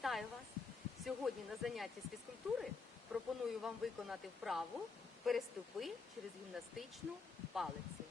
Вітаю вас! Сьогодні на занятті з фізкультури пропоную вам виконати вправу переступи через гімнастичну палицю.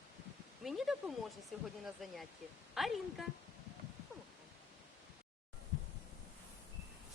Мені допоможе сьогодні на занятті Арінка.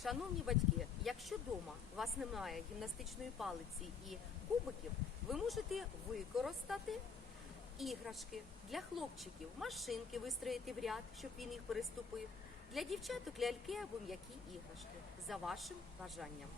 Шановні батьки, якщо вдома у вас немає гімнастичної палиці і кубиків, ви можете використати іграшки для хлопчиків, машинки вистроїти в ряд, щоб він їх переступив. Для дівчаток ляльки або м'які іграшки за вашим бажанням.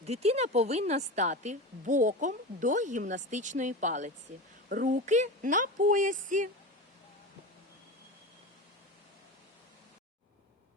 Дитина повинна стати боком до гімнастичної палиці. Руки на поясі.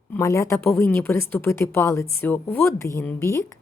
Малята повинні переступити палицю в один бік,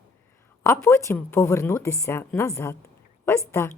а потім повернутися назад. Ось так.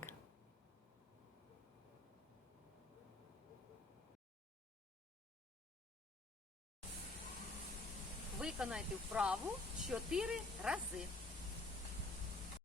Виконайте вправу чотири рази.